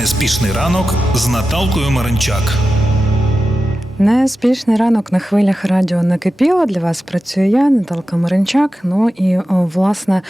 Неспішний ранок з Наталкою Маринчак. Неспішний ранок на хвилях радіо накипіло. Для вас працюю я, Наталка Маринчак. Ну і власне.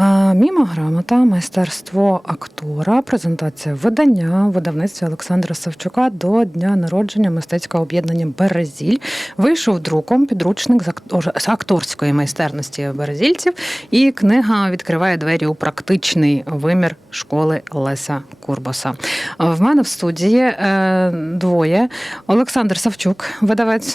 А, Міма грамота, майстерство актора, презентація видання, видавництва Олександра Савчука до дня народження мистецького об'єднання Березіль вийшов друком підручник з актор- акторської майстерності березільців. І книга відкриває двері у практичний вимір школи Леся Курбаса. В мене в студії е, двоє: Олександр Савчук, видавець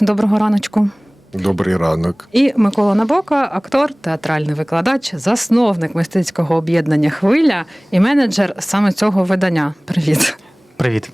доброго раночку. Добрий ранок. І Микола Набока, актор, театральний викладач, засновник мистецького об'єднання Хвиля і менеджер саме цього видання. Привіт. Привіт.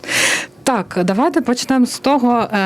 Так, давайте почнемо з того, е,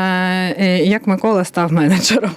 е, як Микола став менеджером.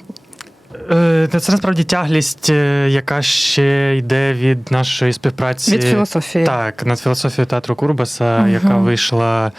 Е, Це насправді тяглість, яка ще йде від нашої співпраці Від філософії. Так, над філософією театру Курбаса, Мгм. яка вийшла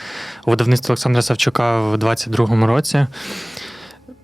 у видавництво Олександра Савчука в 22-му році.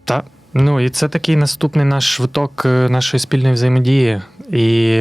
Та, ну і це такий наступний наш виток е, нашої спільної взаємодії. І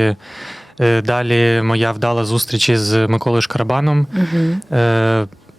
е, далі моя вдала зустріч із Миколою Шкарабаном. Угу.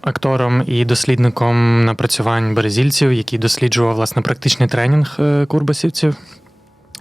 актором і дослідником напрацювань березільців, який досліджував власне практичний тренінг курбасівців.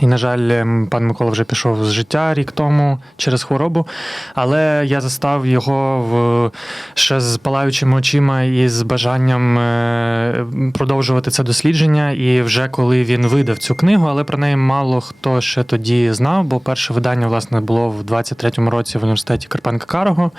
І, на жаль, ем, пан Микола вже пішов з життя рік тому через хворобу. Але я застав його в ще з палаючими очима і з бажанням е, продовжувати це дослідження. І вже коли він видав цю книгу, але про неї мало хто ще тоді знав, бо перше видання власне було в 23-му році в університеті Карпенка Карого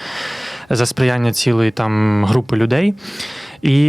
за сприяння цілої там групи людей. І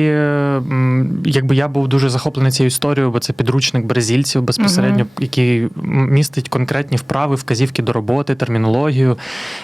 якби я був дуже захоплений цією історією, бо це підручник бразильців безпосередньо, Мгм. який містить конкретні вправи, вказівки до роботи, термінологію.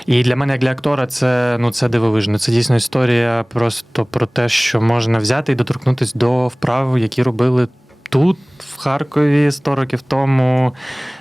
І для мене, як для актора, це ну це дивовижно. Це дійсно історія просто про те, що можна взяти і доторкнутися до вправ, які робили. Тут, в Харкові, 100 років тому,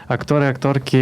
актори, акторки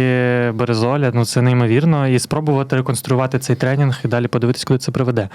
Березоля, ну це неймовірно. І спробувати реконструювати цей тренінг і далі подивитись, куди це приведе.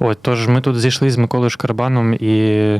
От, тож ми тут зійшли з Миколою Шкарбаном, і,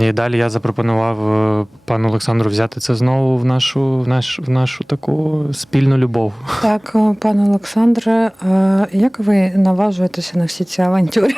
і далі я запропонував е, пану Олександру взяти це знову в нашу, в наш, в нашу таку спільну любов. Так, пане Олександре, е, як ви наважуєтеся на всі ці авантюри?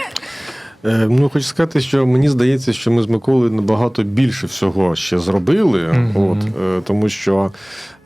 Е, Ну, хочу сказати, що мені здається, що ми з Миколою набагато більше всього ще зробили. Мгм. От, е, тому що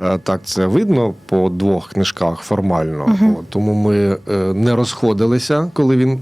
е, так це видно по двох книжках формально. Мгм. От, тому ми не розходилися, коли він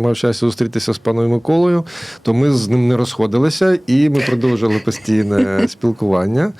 мав щастя зустрітися з паном Миколою, то ми з ним не розходилися і ми продовжили постійне спілкування.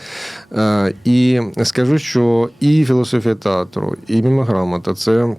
І скажу, що і філософія театру, і мімограмота це.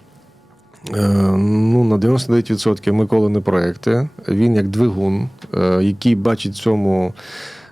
Е, Ну, на 99% Миколи проекти. Він як двигун, е, який бачить в цьому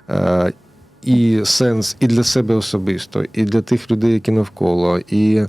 е, і сенс і для себе особисто, і для тих людей, які навколо, і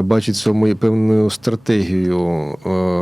бачить в цьому і певну стратегію.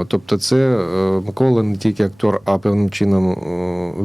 Тобто, це Микола не тільки актор, а певним чином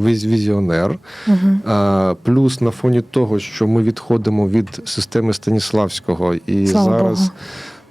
візіонер. Угу. Плюс на фоні того, що ми відходимо від системи Станіславського, і Слава зараз Богу.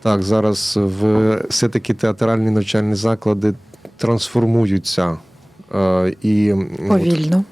Так, зараз в все-таки театральні навчальні заклади трансформуються. Е, і от, Повільно.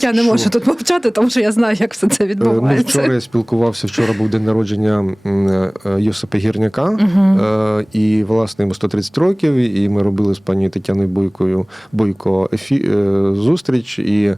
Я не Що? можу тут мовчати, тому що я знаю, як все це е, ну, вчора я спілкувався. Вчора був день народження е, Йосипа Гірняка. Е, І, власне, йому 130 років, і ми робили з пані Тетяною Бойкою Бойко ефі, зустріч. І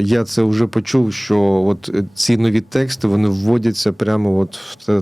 я це вже почув, що от ці нові тексти вони вводяться прямо от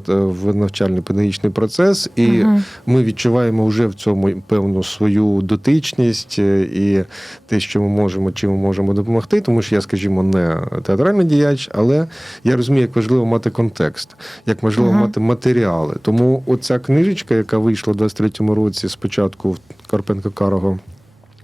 в, навчальний педагогічний процес, і Мгм. ми відчуваємо вже в цьому певну свою дотичність і те, що ми можемо, чим ми можемо допомогти, тому що я, скажімо, не театральний діяч, але я розумію, як важливо мати контекст, як важливо Ага. мати матеріали. Тому оця книжечка, яка вийшла в 23-му році спочатку в Карпенка Карого,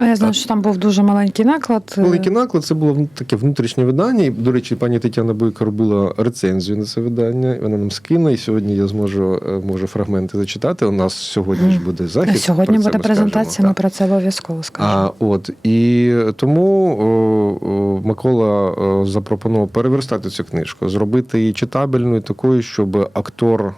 я знаю, що там був дуже маленький наклад. Великий наклад це було таке внутрішнє видання. І, до речі, пані Тетяна Бойко робила рецензію на це видання. Вона нам скине, і сьогодні я зможу е, можу фрагменти зачитати. У нас сьогодні ж буде захід. Сьогодні буде презентація, скажемо, ми так. про це обов'язково скажемо. А от і тому о, о, Микола о, запропонував переверстати цю книжку, зробити її читабельною, такою, щоб актор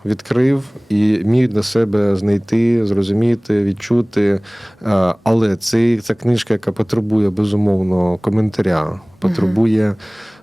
відкрив і міг для себе знайти, зрозуміти, відчути. Але це книжка, яка потребує безумовно коментаря, потребує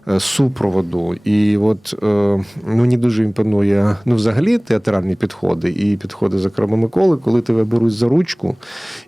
е, супроводу. І от е, мені дуже імпонує ну, взагалі театральні підходи і підходи, зокрема, Миколи, коли тебе беруть за ручку.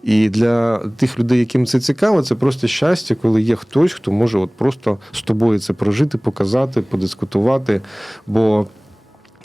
І для тих людей, яким це цікаво, це просто щастя, коли є хтось, хто може от просто з тобою це прожити, показати, подискутувати. Бо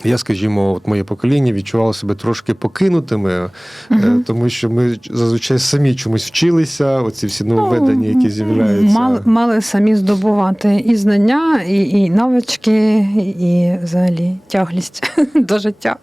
я, скажімо, от моє покоління відчувало себе трошки покинутими, е, тому що ми зазвичай самі чомусь вчилися, оці всі нововведення, які з'являються. Мали, мали самі здобувати і знання, і, і навички, і взагалі тяглість до життя.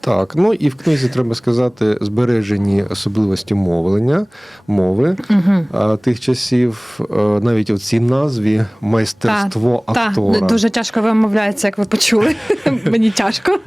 Так, ну і в книзі треба сказати збережені особливості мовлення, мови Угу. тих часів, е, навіть у цій назві майстерство Так, актора. дуже тяжко вимовляється, як ви почули. Мені тяжко,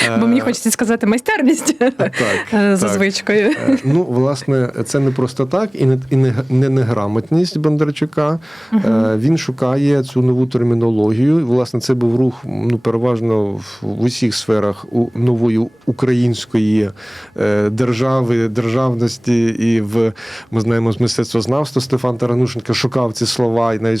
бо мені хочеться сказати майстерність Так, е, за звичкою. Е, Ну, власне, це не просто так, і не, і не, не неграмотність Бондарчука. Е, Він шукає цю нову термінологію. Власне, це був рух ну, переважно в, усіх сферах у нової української е, держави, державності. І в ми знаємо з мистецтвознавства Стефан Таранушенко шукав ці слова, і навіть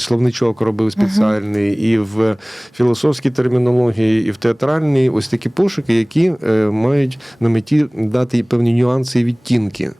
словничок робив спеціальний, і в філософській термінології, і в театральній. Ось такі пошуки, які е, мають на меті дати певні нюанси і відтінки.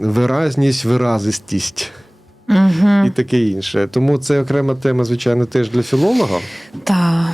Виразність, виразистість Угу. і таке інше. Тому це окрема тема, звичайно, теж для філолога. Так,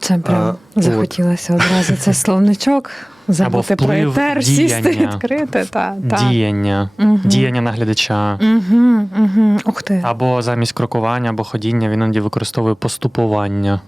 це прям А, от. захотілося одразу цей словничок. Забути про етер, сісти, відкрити. Та, та. Діяння, угу. діяння наглядача. Угу, угу. Ух ти. Або замість крокування або ходіння він іноді використовує поступування.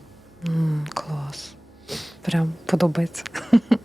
М, клас. Прям подобається.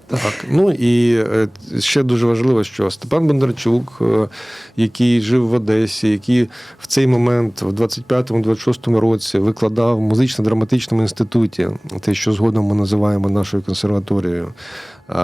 Так, ну і е, ще дуже важливо, що Степан Бондарчук, е, який жив в Одесі, який в цей момент, в 25-26 році, викладав в музично-драматичному інституті, те, що згодом ми називаємо нашою консерваторією.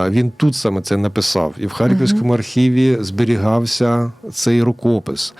Він тут саме це написав. І в Харківському архіві зберігався цей рукопис.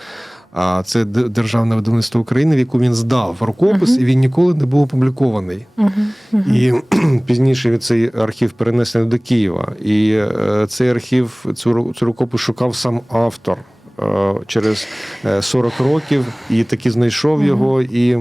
А це Державне видавництво України, в яку він здав рукопис, і він ніколи не був опублікований. Угу, угу. І пізніше від цей архів перенесений до Києва. І е, цей архів цю, цю рукопис шукав сам автор е, через е, 40 років і таки знайшов його. І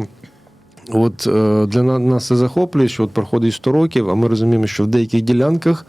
от е, для нас це захоплює, що от проходить 100 років, а ми розуміємо, що в деяких ділянках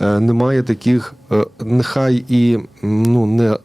е, немає таких, е, нехай і ну, не.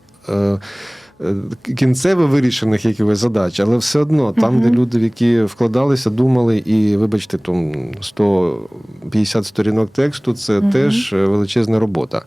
Е, Кінцево вирішених якихось задач, але все одно там, де люди, в які вкладалися, думали, і вибачте, там 150 сторінок тексту це теж е, величезна робота.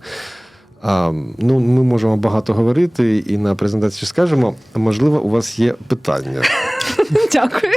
А, ну, ми можемо багато говорити, і на презентації скажемо. Можливо, у вас є питання. Дякую.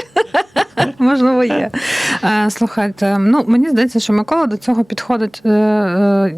Можливо, є. Е, Слухайте, ну мені здається, що Микола до цього підходить е, е,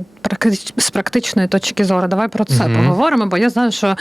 з практичної точки зору. Давай про це Мгм. поговоримо, бо я знаю, що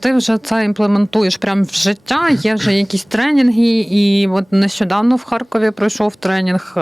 ти вже це імплементуєш прямо в життя. Є вже якісь тренінги, і от нещодавно в Харкові пройшов тренінг.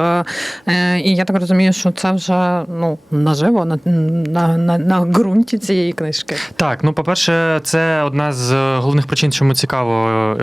І я так розумію, що це вже ну наживо на, на, на, на ґрунті цієї книжки. Так, ну по-перше, це одна з головних причин, чому цікаво,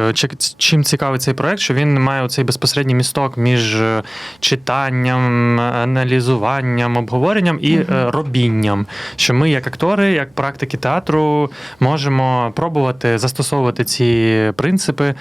чим цікавий цей проект, що він має оцей безпосередній місток між е, читанням, аналізуванням, обговоренням і угу. робінням. Що ми, як актори, як практики театру, можемо пробувати застосовувати ці принципи.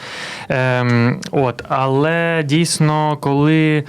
Ем, от, але дійсно, коли.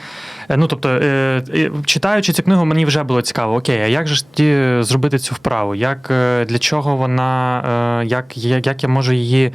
Е, Ну, тобто, е, е, читаючи цю книгу, мені вже було цікаво, окей, а як же ж ті зробити цю вправу? Як, е, для чого вона, е, як, як, як я можу її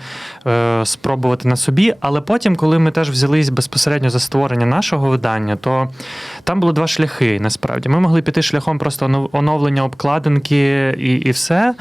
е, спробувати на собі? Але потім, коли ми теж взялись безпосередньо за створення нашого видання, то там було два шляхи. Насправді ми могли піти шляхом просто оно- оновлення обкладинки і, і все.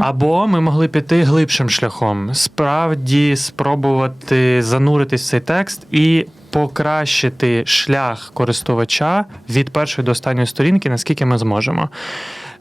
Або ми могли піти глибшим шляхом, справді спробувати зануритись в цей текст і покращити шлях користувача від першої до останньої сторінки, наскільки ми зможемо.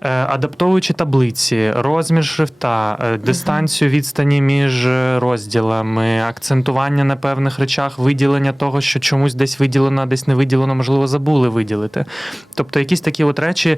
Е, Адаптовуючи таблиці, розмір шрифта, е, дистанцію відстані між е, розділами, акцентування на певних речах, виділення того, що чомусь десь виділено, а десь не виділено, можливо, забули виділити. Тобто якісь такі от речі,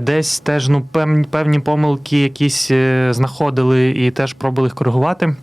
десь теж ну, певні, певні помилки якісь знаходили і теж пробували їх коригувати.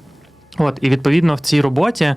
От, і відповідно в цій роботі,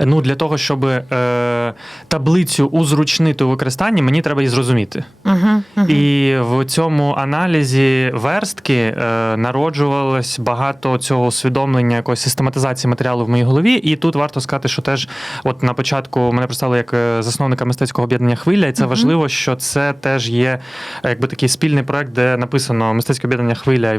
ну для того, щоб е, таблицю узручнити у використанні, мені треба її зрозуміти. Угу, І в цьому аналізі верстки е, народжувалось багато цього усвідомлення якоїсь систематизації матеріалу в моїй голові. І тут варто сказати, що теж, от на початку мене представили як е, засновника мистецького об'єднання Хвиля, і це Мгм. важливо, що це теж є е, якби такий спільний проект, де написано мистецьке об'єднання Хвиля і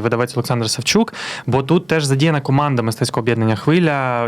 видавець Олександр Савчук. Бо тут теж задіяна команда мистецького об'єднання Хвиля.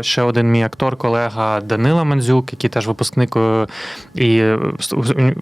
Ще один мій актор, колега Данила Мандзюк, який теж випускник е, і е,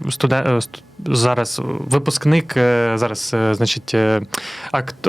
студент. Зараз випускник, е, зараз, значить,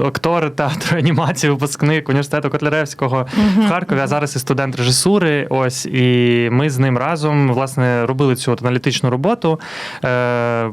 актор театру анімації, випускник університету Котляревського в Харкові, а зараз і студент режисури. Ось і ми з ним разом власне робили цю аналітичну роботу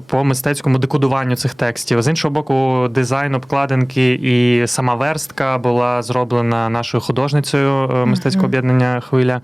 по мистецькому декодуванню цих текстів. З іншого боку, дизайн обкладинки і сама верстка була зроблена нашою художницею мистецького об'єднання Хвиля.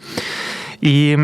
І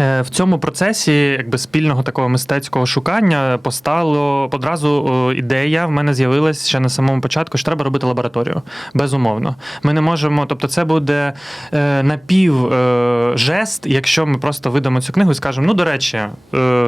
Е, В цьому процесі якби спільного такого мистецького шукання постало одразу ідея. В мене з'явилась ще на самому початку, що треба робити лабораторію. Безумовно. Ми не можемо, тобто, це буде е, напів е, жест, якщо ми просто видамо цю книгу і скажемо: ну, до речі,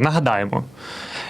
нагадаємо.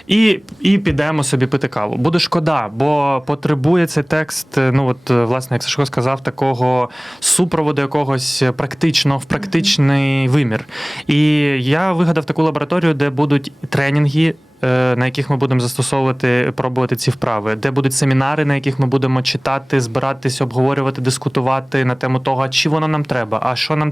І, і підемо собі пити каву. Буде шкода, бо потребує цей текст, е, ну от е, власне, як Сашко сказав, такого супроводу якогось практичного в практичний вимір. І я вигадав таку лабораторію, де будуть тренінги. Е, На яких ми будемо застосовувати, пробувати ці вправи, де будуть семінари, на яких ми будемо читати, збиратись, обговорювати, дискутувати на тему того, а чи воно нам треба, а що нам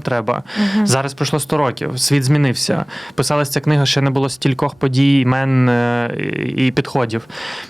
треба. Зараз пройшло 100 років, світ змінився. Писалась ця книга, ще не було стількох подій, імен е, і підходів.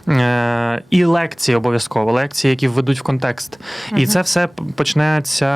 Е, І лекції обов'язково, лекції, які введуть в контекст. І це все почнеться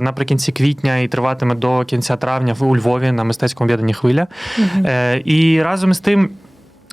наприкінці квітня і триватиме до кінця травня у Львові на мистецькому об'єднанні хвиля. Е, І разом з тим.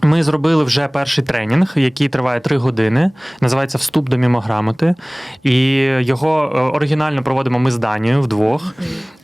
Ми зробили вже перший тренінг, який триває три години. Називається Вступ до мімограмоти. І його е, оригінально проводимо ми з Данією вдвох.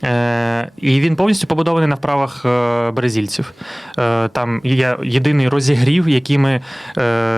Е, І він повністю побудований на вправах е, березільців. Е, Там є єдиний розігрів, який ми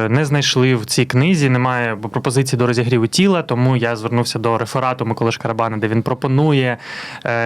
не знайшли в цій книзі. Немає пропозиції до розігріву тіла, тому я звернувся до реферату Миколи Шкарабана, де він пропонує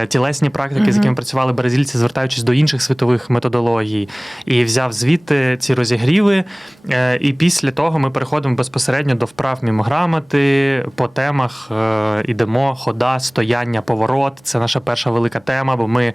тілесні практики, з якими працювали березільці, звертаючись до інших світових методологій. І взяв звідти ці розігріви. Е, І після того ми переходимо безпосередньо до вправ мімограмоти по темах. е, Ідемо хода, стояння, поворот. Це наша перша велика тема, бо ми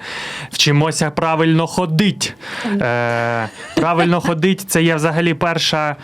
вчимося правильно ходить. Е, правильно ходить це є взагалі перша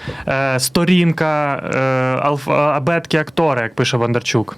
сторінка е, алф- абетки актора, як пише Бондарчук.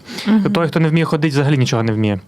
Той, хто не вміє ходити, взагалі нічого не вміє.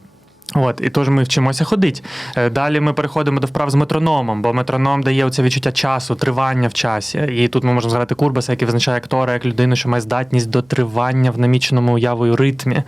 От, і тож ми вчимося ходити. Е, Далі ми переходимо до вправ з метрономом, бо метроном дає оце відчуття часу, тривання в часі. І тут ми можемо згадати Курбаса, який визначає актора як людину, що має здатність до тривання в наміченому уявою ритмі.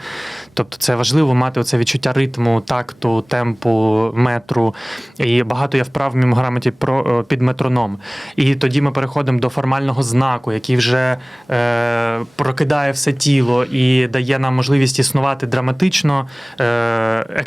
Тобто це важливо мати оце відчуття ритму, такту, темпу, метру. І багато є вправ в мімограмоті про, е, під метроном. І тоді ми переходимо до формального знаку, який вже е, прокидає все тіло і дає нам можливість існувати драматично, е,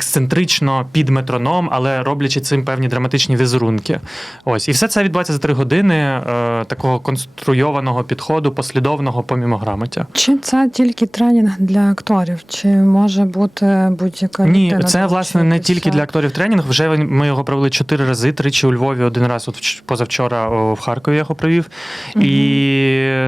ексцентрично під метроном, але роблячи цим певні драматичні візерунки. Ось і все це відбувається за три години е, такого конструйованого підходу, послідовного по мімограмоті. Чи це тільки тренінг для акторів, чи може бути будь-яка Ні, це власне не тільки для акторів тренінг. Вже ми його провели чотири рази, тричі у Львові, один раз от позавчора о, в Харкові я його провів. І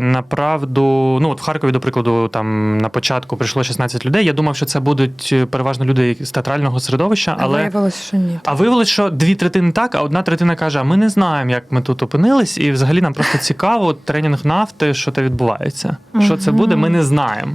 направду, ну от в Харкові, до прикладу, там на початку прийшло 16 людей. Я думав, що це будуть е, переважно люди з театрального середовища, але. виявилось, що ні. А виявилось, що дві третини так, а одна третина каже: а ми не знаємо, як ми тут опинились, і взагалі нам просто цікаво тренінг нафти, що це відбувається. Що це буде, ми не знаємо.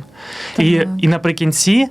І, Так. і наприкінці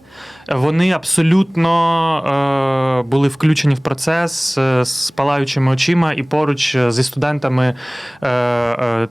вони абсолютно е, були включені в процес е, з палаючими очима і поруч зі студентами е, е,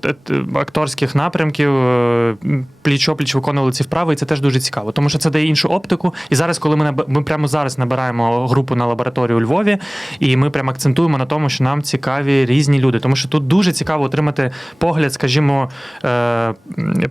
акторських напрямків е, пліч-опліч виконували ці вправи, і це теж дуже цікаво, тому що це дає іншу оптику. І зараз, коли ми наб- ми прямо зараз набираємо групу на лабораторію у Львові, і ми прямо акцентуємо на тому, що нам цікаві різні люди, тому що тут дуже цікаво отримати погляд, скажімо, е,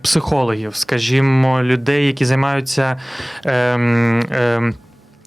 психологів, скажімо, людей, які займаються. ем, ем,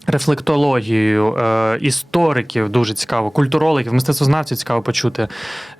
Рефлектологією, е, істориків дуже цікаво, культурологів, мистецтвознавців цікаво почути.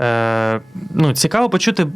Е, ну, цікаво почути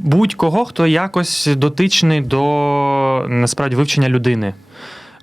будь-кого, хто якось дотичний до насправді вивчення людини.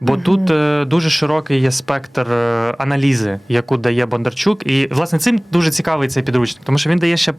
Бо Мгм. тут е, дуже широкий є спектр е, аналізи, яку дає Бондарчук. І власне цим дуже цікавий цей підручник, тому що він дає ще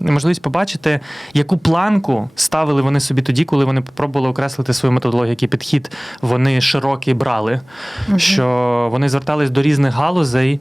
можливість побачити, яку планку ставили вони собі тоді, коли вони пробували окреслити свою методологію, який підхід вони широкий брали. Мгм. Що вони звертались до різних галузей.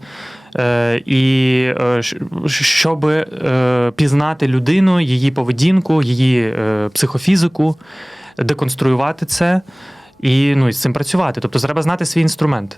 е, І щоб пізнати людину, її поведінку, її психофізику, деконструювати це і ну, і з цим працювати. Тобто треба знати свій інструмент.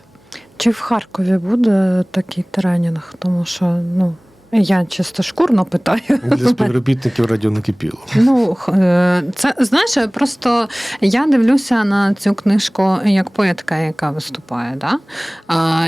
Чи в Харкові буде такий тренінг? Тому що ну я чисто шкурно питаю. Для співробітників радіо накипіло. Ну, е, це знаєш, просто я дивлюся на цю книжку як поетка, яка виступає. Да?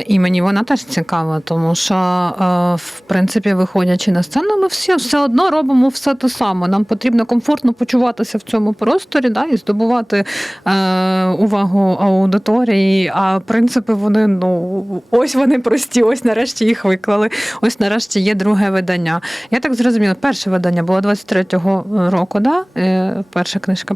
І мені вона теж цікава, тому що, е, в принципі, виходячи на сцену, ми всі все одно робимо все те саме. Нам потрібно комфортно почуватися в цьому просторі да, і здобувати е, увагу аудиторії. А принципи вони ну ось вони прості, ось нарешті їх виклали. Ось нарешті є друге видання. Я так зрозуміла, перше видання було 23-го року, да? Е, перша книжка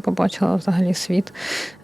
побачила взагалі світ.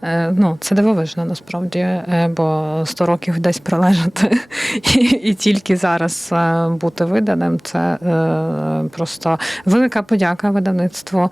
Е, Ну, це дивовижно насправді, е, бо 100 років десь пролежати і, і тільки зараз е, бути виданим. Це е, просто велика подяка видавництву.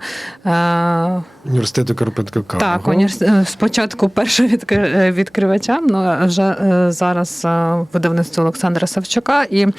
Університету Карпенка Карго. так, універс... е, спочатку першим відкри... е, відкривачам, ну а вже е, зараз видавництво Олександра Савчука. І е,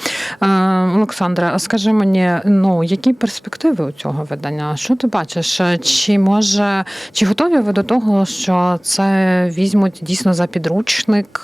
Олександре, а скажи мені, ну які перспективи у цього видання? Що ти бачиш? Чи може чи готові ви до того, що це візьмуть дійсно за підручник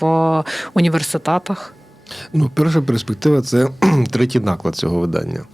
в університетах? Ну, перша перспектива це третій наклад цього видання.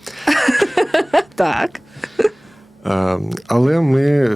Так. Е, Але ми е,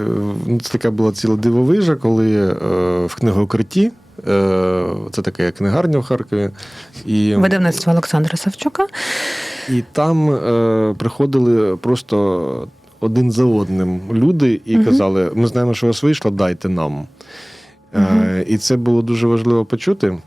ну, це така була ціла дивовижа, коли е, в книгоукритті, це така книгарня в Харкові, і, Видавництво Олександра Савчука. і там приходили просто один за одним люди і Мгм. казали: ми знаємо, що у вас вийшло, дайте нам. Е, І це було дуже важливо почути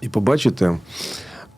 і побачити.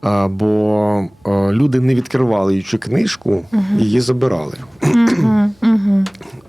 А, Бо е, люди не відкривали цю книжку, Мгм. її забирали. Мгм.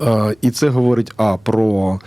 Е, І це говорить А про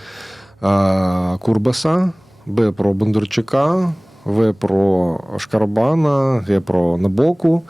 е, Курбаса, Б про Бондарчука, В про Шкарабана, Г про Набоку.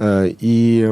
Е, І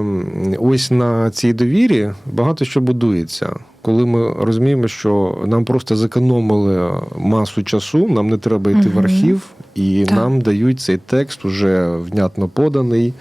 ось на цій довірі багато що будується. Коли ми розуміємо, що нам просто зекономили масу часу, нам не треба йти в архів, і Так. нам дають цей текст уже внятно поданий.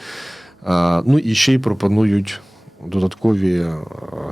Ну і ще й пропонують додаткові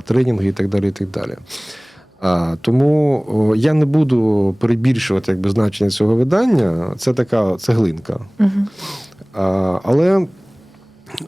тренінги і так далі. І так далі. А, тому о, я не буду перебільшувати якби, значення цього видання. Це така цеглинка. Мгм. А, але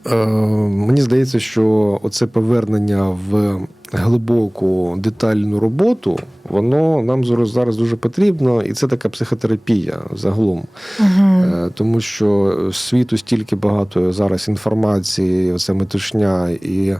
е, мені здається, що оце повернення в глибоку детальну роботу, воно нам зараз зараз дуже потрібно, і це така психотерапія загалом. Е, Тому що світу стільки багато зараз інформації, оце метушня, і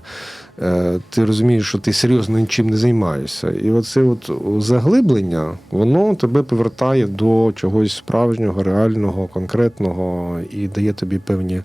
е, ти розумієш, що ти серйозно нічим не займаєшся. І оце от заглиблення, воно тебе повертає до чогось справжнього, реального, конкретного і дає тобі певні,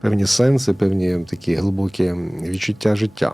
певні сенси, певні такі глибокі відчуття життя.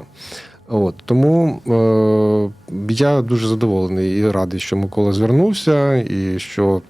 От тому е, я дуже задоволений і радий, що Микола звернувся, і що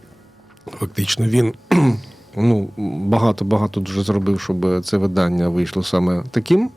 фактично він ну, багато-багато дуже зробив, щоб це видання вийшло саме таким.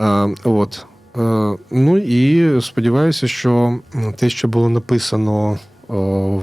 Е, от. Е, ну і сподіваюся, що те, що було написано е,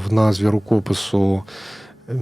в назві рукопису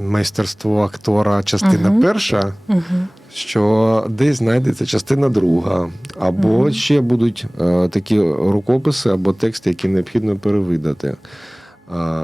майстерство актора, частина Мгм. перша, Мгм. Що десь знайдеться частина друга, або Мгм. ще ще будуть е, такі рукописи або тексти, які необхідно перевидати. Е,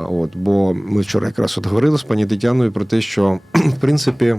от, бо ми вчора якраз от говорили з пані Тетяною про те, що в принципі.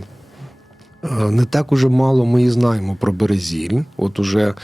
Е, Не так уже мало ми і знаємо про Березіль. От уже е,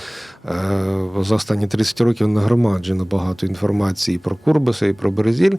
за останні 30 років нагромаджено багато інформації про Курбаса і про Березіль.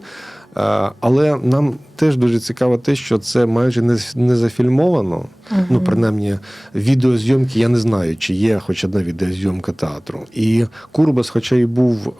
Е, але нам теж дуже цікаво те, що це майже не, зафільмовано. Ну, принаймні, відеозйомки я не знаю, чи є хоч одна відеозйомка театру. І Курбас, хоча й був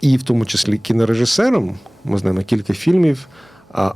і в тому числі кінорежисером, ми знаємо кілька фільмів.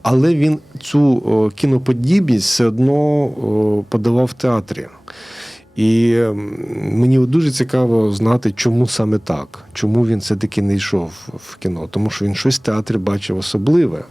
Але він цю кіноподібність все одно подавав в театрі. І мені дуже цікаво знати, чому саме так, чому він все-таки не йшов в кіно. Тому що він щось в театрі бачив особливе.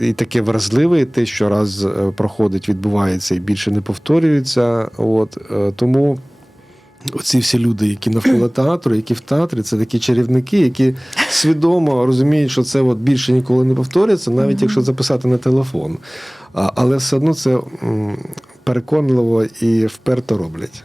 і таке вразливе, і те, що раз е, проходить, відбувається і більше не повторюється. От е, тому. Оці всі люди, які навколо театру, які в театрі, це такі чарівники, які свідомо розуміють, що це от більше ніколи не повториться, навіть якщо записати на телефон. А, але все одно це м, переконливо і вперто роблять.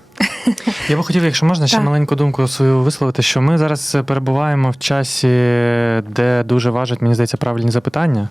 Я би хотів, якщо можна, ще Так. маленьку думку свою висловити, що ми зараз перебуваємо в часі, де дуже важать, мені здається, правильні запитання.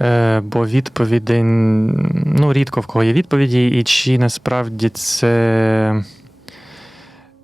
Е, Бо відповідей, ну, рідко в кого є відповіді, і чи насправді це.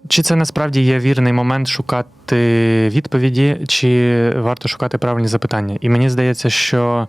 Чи це насправді є вірний момент шукати відповіді, чи варто шукати правильні запитання? І мені здається, що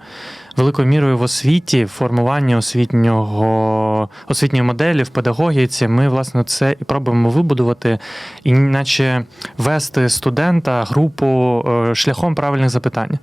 великою мірою в освіті, в формуванні освітнього, освітньої моделі, в педагогіці, ми, власне, це і пробуємо вибудувати, і наче вести студента, групу е, шляхом правильних запитань.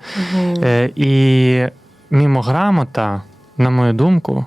Е, І мімограмота, на мою думку,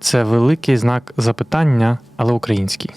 це великий знак запитання, але український.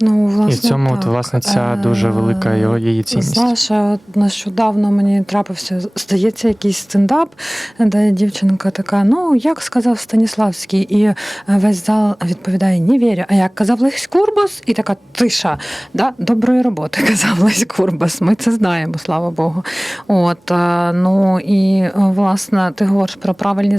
Ну, власне, І в цьому, от, власне, ця Е, дуже велика його її цінність. От нещодавно мені трапився, здається, якийсь стендап, де дівчинка така: ну, як сказав Станіславський, і е, весь зал відповідає: не вірю. А як казав Лесь Курбас, і така тиша. Да? Доброї роботи, казав Лесь Курбас. Ми це знаємо, слава Богу. От, е, ну і власне, ти говориш про правильні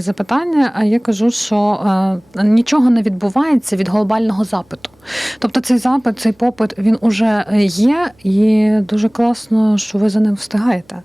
запитання, а я кажу, що нічого не відбувається від глобального запиту. Тобто цей запит, цей попит, він уже є, і дуже класно, що ви за ним встигаєте.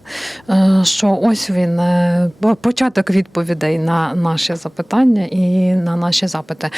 Е, Що ось він е, початок відповідей на наші запитання і на наші запити.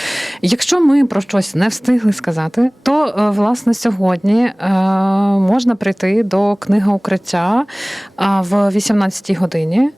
Якщо ми про щось не встигли сказати, то е, власне сьогодні е, можна прийти до книги укриття е, в 18-й годині.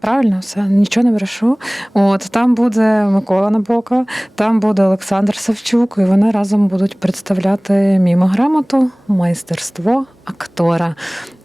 Правильно, все, нічого не брешу. От там буде Микола Набока, там буде Олександр Савчук, і вони разом будуть представляти мімограмоту, майстерство актора.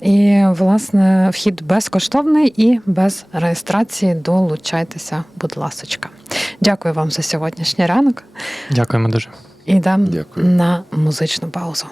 І, власне, вхід безкоштовний і без реєстрації. Долучайтеся, будь ласочка. Дякую вам за сьогоднішній ранок. Дякуємо дуже. І йдемо Дякую. на музичну паузу.